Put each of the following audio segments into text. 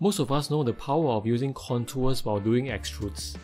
Most of us know the power of using contours while doing extrudes.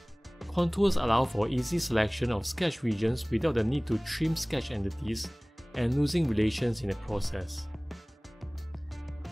Contours allow for easy selection of sketch regions without the need to trim sketch entities and losing relations in the process.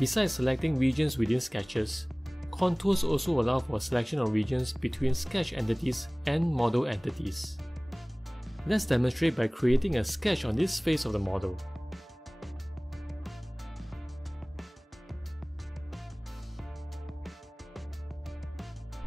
Besides selecting regions within sketches, contours also allow for selection of regions between sketch entities and model entities. Let's demonstrate by creating a sketch on this face of the model.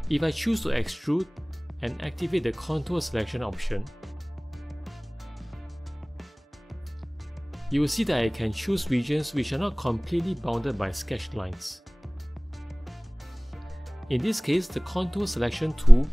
If I choose to extrude and activate the contour selection option, you will see that I can choose regions which are not completely bounded by sketch lines. In this case, the contour selection tool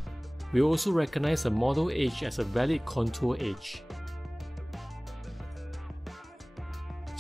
will also recognize a model edge as a valid contour edge.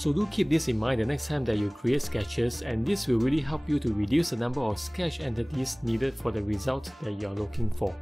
So do keep this in mind the next time that you create sketches and this will really help you to reduce the number of sketch entities needed for the result that you are looking for.